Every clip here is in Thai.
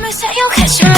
promise that you'll catch me.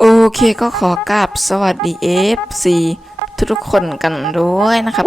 โอเคก็ขอกราบสวัสดี FC ทุกๆคนกันด้วยนะครับ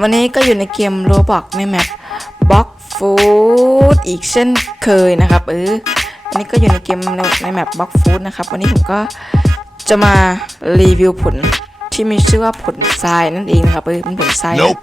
วันนี้ก็อยู่ในเกมโรบอกในแมปบล็อกฟูดอีกเช่นเคยนะครับเออวันนี้ก็อยู่ในเกมในในแมปบล็อกฟูดนะครับ วันนี้ผมก็จะมารีวิวผล ที่มีชื่อว่าผลทรายนั่นเองนะครับเออเป็นผลทรายนะ Nope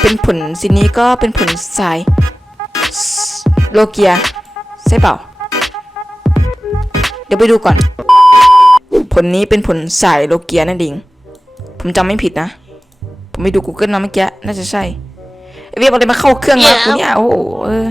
เป็นผลสินี้ก็เป็นผลทรายโลเกียใช่เปล่า เดี๋ยวไปดูก่อน ผลนี้เป็นผลสายโลเกียนั่นเอง ผมจำไม่ผิดนะ ผมไปดู Google มาเมื่อกี้ น่าจะใช่ไอ้เวียบอะไรมาเข้าเครื่องวะกูเนี่ย โอ้โหเออ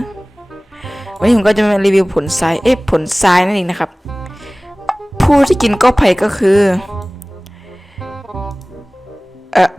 วันนี้ผมก็จะมารีวิวผลทราย เอ๊ะ ผลทรายนั่นเองนะครับ ผู้ที่กินก็ไผ่ก็คือ เออ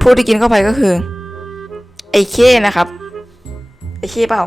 ผู้ที่กินเข้าไปก็คือ ไอ้เคนะครับ ไอ้เคเปล่า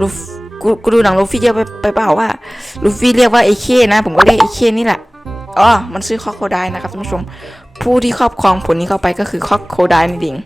ลูฟกูกูดูหนังลูฟี่เยอะไปไปเปล่าว่าลูฟี่เรียกว่าไอ้เคนะ ผมก็เรียกไอ้เคนี่แหละอ๋อมันซื้อคอกโคไดนะครับท่านผู้ชม ผู้ที่ครอบครองผลนี้เข้าไปก็คือคอกโคไดนั่นเอง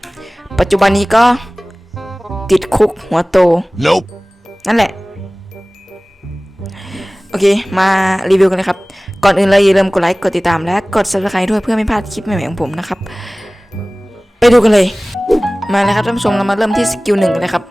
ปัจจุบันนี้ก็ติดคุกหัวโต Nope. นั่นแหละ โอเค มารีวิวกันเลยครับ ก่อนอื่นเลยอย่าลืมกดไลค์กดติดตามและกด subscribe ด้วยเพื่อไม่พลาดคลิปใหม่ๆของผมนะครับ ไปดูกันเลย มาเลยครับท่านผู้ชมเรามาเริ่มที่สกิลหนึ่งกันเลยครับ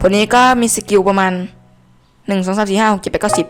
ผลนี้ก็มีสกิลประมาณหนึ่งสองสามสี่ห้าหกเจ็ดแปดเก้าสิบ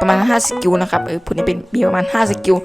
ประมาณห้าสกิลนะครับเออผลนี้เป็นมีประมาณห้าสกิล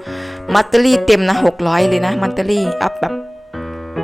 มัตเตอรี่เต็มนะหกร้อยเลยนะมัตเตอรี่อัพแบบ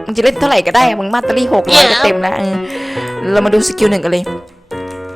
มึงจะเล่นเท่าไหร่ก็ได้มึงมัตเตอรี่หกร้อยก็เต็มแล้วเออเรามาดูสกิลหนึ่งกันเลย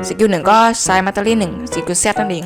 สกิลหนึ่งก็ไซมัตเตอรี่หนึ่งสกิลแซดนั่นเอง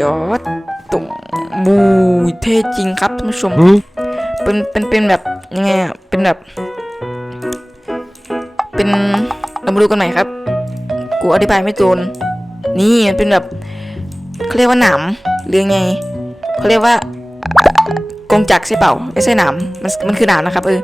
ยอดตุ่มบูยเท่จริงครับท่านผู้ชม เป็นเป็นเป็นแบบยังไงอะเป็นแบบ เป็นเรามาดูกันใหม่ครับ กูอธิบายไม่โจนนี่มันเป็นแบบเขาเรียกว่าหนามหรือไงเขาเรียกว่ากงจักรใช่เปล่าไม่ใช่หนามมันมันคือหนามนะครับเออ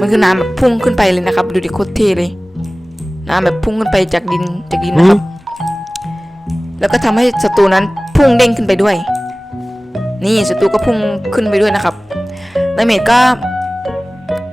มันคือหนามแบบพุ่งขึ้นไปเลยนะครับ ดูดิโคตรเท่เลยหนามแบบพุ่งขึ้นไปจากดินจากดินนะครับ แล้วก็ทำให้ศัตรูนั้น พุ่งเด้งขึ้นไปด้วย นี่ศัตรูก็พุ่งขึ้นไปด้วยนะครับดาเมจก็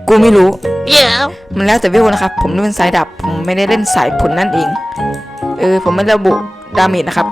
กูไม่รู้ Yeah. มันแล้วแต่วิวนะครับ ผมเล่นสายดับ ผมไม่ได้เล่นสายผลนั่นเอง เออ ผมไม่ระบุดาเมจนะครับ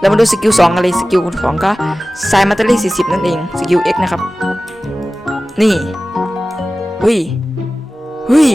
แล้วมาดูสกิลสองอะไรสกิลสองก็สายมัตเตอรี่สี่สิบนั่นเอง สกิล X นะครับ นี่หุยหุย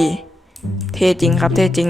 เท่จริงครับ เท่จริง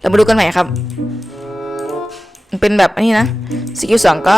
เรามาดูกันใหม่ครับมัน เป็นแบบอันนี้นะสกิลสองก็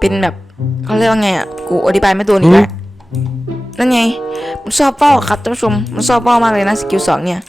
เป็นแบบเขาเรียกว่าไงอะกูอธิบายไม่ตัวนี้แหละนั่นไงมันชอบเป้าครับท่านผู้ชมมันชอบเป้ามากเลยนะสกิลสองเนี่ย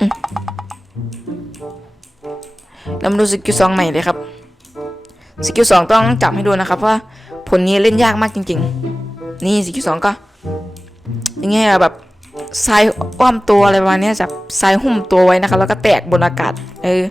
อืมเรามาดูสกิลสองใหม่เลยครับสกิลสองต้องจับให้ดูนะครับว่าผลนี้เล่นยากมากจริง ๆ นี่สกิลสองก็ยังไงอะแบบ ทรายอ้อมตัวอะไรประมาณเนี้ยจับทรายหุ้มตัวไว้นะครับแล้วก็แตกบนอากาศ เออ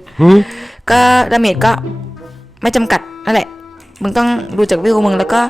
ก็ดาเมจก็ไม่จำกัดนั่นแหละ มึงต้องดูจากวิวมึงแล้วก็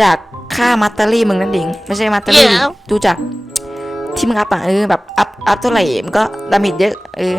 จากค่ามัตเตอรี่มึงนั่นเอง ไม่ใช่มัตเตอรี่เดี๋ยวดูจากที่มึงอัพอะเออแบบอัพอัพเท่าไหร่มันก็ดาเมจเยอะ เออ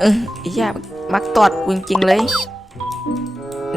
เออไอ้เหี้ยมักตอดกูจริงๆเลย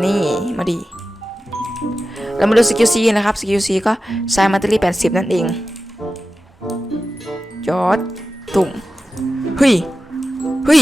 นี่มาดี เรามาดูสกิลซีนะครับ สกิลซีก็ไซมัตเตอรี่80นั่นเองยอดตุ่มเฮ้ยเฮ้ย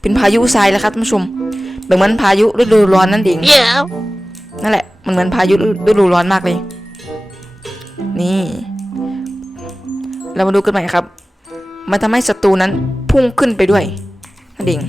เป็นพายุทรายแล้วครับท่านผู้ชมเหมือนพายุฤดูร้อนนั่นเองนั่นแหละ มันเหมือนพายุฤดูร้อนมากเลย นี่ เรามาดูกันใหม่ครับ มันทำให้ศัตรูนั้นพุ่งขึ้นไปด้วยนั่นเอง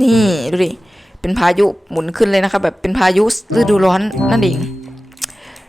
นี่ ดูดิ เป็นพายุหมุนขึ้นเลยนะครับแบบเป็นพายุฤดูร้อนนั่นเอง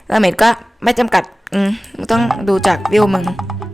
ดาเมจก็ไม่จำกัด อืมมึงต้องดูจากวิวมึง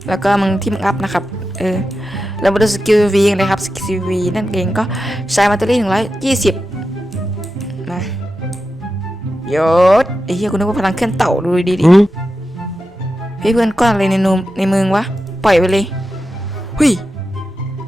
แล้วก็มึงที่มึงอัพนะครับ เออเรามาดูสกิลวีกันเลยครับ สกิลวีนั่นเองก็ใช้แบตเตอรี่หนึ่งร้อยยี่สิบมาโยดไอ้เหี้ยคุณนึกว่าพลังเคลื่อนเต่าดูดีดิพี่เพื่อนก้อนอะไรในนูมในมือวะ ปล่อยไปเลยเฮ้ย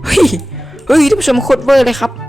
เฮ้ยเฮ้ยท่านผู้ชมโคตรเวอร์เลยครับไอ้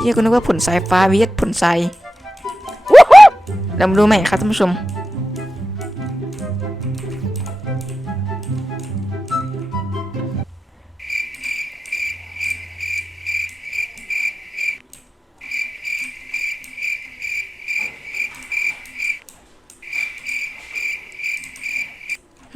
เฮียกูนึกว่าผลสายฟ้าเวียดผลสายเรามาดูใหม่ครับท่านผู้ชม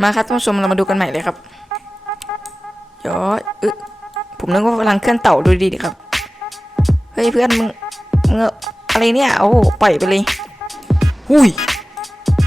มาครับท่านผู้ชมเรามาดูกันใหม่เลยครับเดี๋ยผมนึกว่าพลังเคลื่อนเต่าดูดีดีครับ เฮ้ยเพื่อนมึงมึงอะไรเนี่ยโอ้ปล่อยไปเลยหุย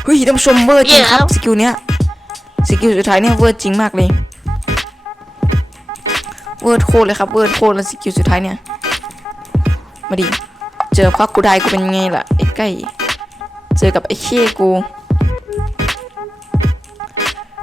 เฮ้ยท่านผู้ชมเวอร์จริงครับสกิลเนี้ยสกิลสุดท้ายเนี่ยเวอร์จริงมากเลยเวิร์ดโคตรเลยครับเวิร์ดโคตรแล้วสกิลสุดท้ายเนี่ย มาดิ เจอควักกูได้กูเป็นไงล่ะ ไอ้ใกล้ เจอกับไอ้เชี่ยกู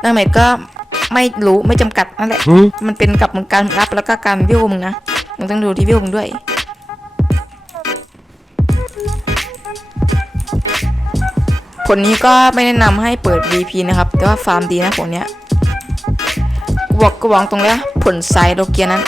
ดาเมจก็ไม่รู้ไม่จำกัดนั่นแหละ มันเป็นกับมึงการรับแล้วก็การวิวมึงนะ มึงต้องดูที่วิวมึงด้วย ผลนี้ก็ไม่แนะนำให้เปิด VP นะครับ แต่ว่าฟาร์มดีนะผลเนี้ยบอกก็บอกตรงเลยนะผลไซโลเกียนั้น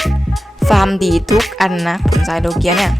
ฟาร์มดีทุกอันนะ ผลไซโลเกียเนี่ย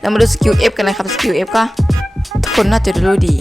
เรามาดูสกิล F กันนะครับ สกิล F ก็ทุกคนน่าจะรู้ดี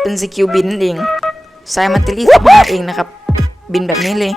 เป็นสกิลบินนั่นเองไซมันเตอรี่สมาเองนะครับ บินแบบนี้เลย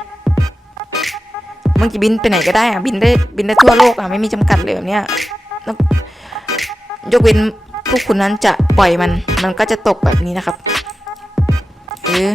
มึงจะบินไปไหนก็ได้อะบินได้บินได้ทั่วโลกอะไม่มีจำกัดเลยแบบเนี้ยแล้วยกเว้นพ วกคุณนั้นจะปล่อยมัน มันก็จะตกแบบนี้นะครับเออ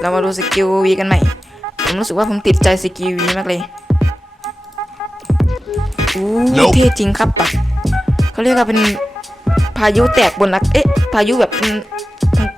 เรามาดูสกิลวีกันใหม่ ผมรู้สึกว่าผมติดใจสกิลวีมากเลยอู้ Nope เท่จริงครับปะเขาเรียกว่าเป็นพายุแตกบนรักเอ๊ะ พายุแบบเป็น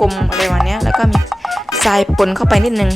กลมๆอะไรวะเนี้ย แล้วก็มีทรายปนเข้าไปนิดนึง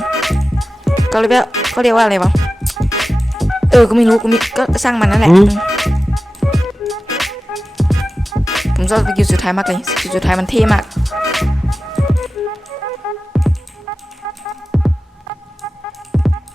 ก็เรียกว่าก็เรียกว่าอะไรวะ เออ ก็ไม่รู้ ก็มีก็สร้างมันนั่นแหละอืมอืม ผมชอบสกิลสุดท้ายมากเลยสกิลสุดท้ายมันเท่มาก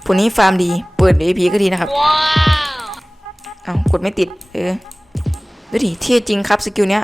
ผลนี้ฟาร์มดี เปิด AP ก็ดีนะครับ เอากดไม่ติด เออดูดิเท่จริงครับสกิลเนี้ย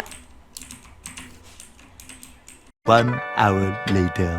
One hour later.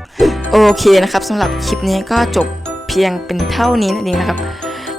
โอเคนะครับสำหรับคลิปนี้ก็จบเพียงเป็นเท่านี้นั่นเองนะครับ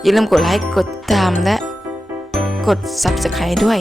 อย่าลืมกดไลค์ กดติดตามและกด Subscribe ด้วย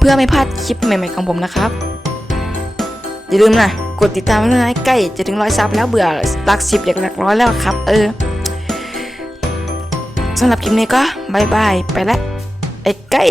เพื่อไม่พลาดคลิปใหม่ๆของผมนะครับ อย่าลืมนะกดติดตามด้วยนะใกล้จะถึงร้อยซับแล้วเบื่อหลักสิบอยากหลักร้อยแล้วครับ เออสำหรับคลิปนี้ก็บายบายไปละไอ้ใกล้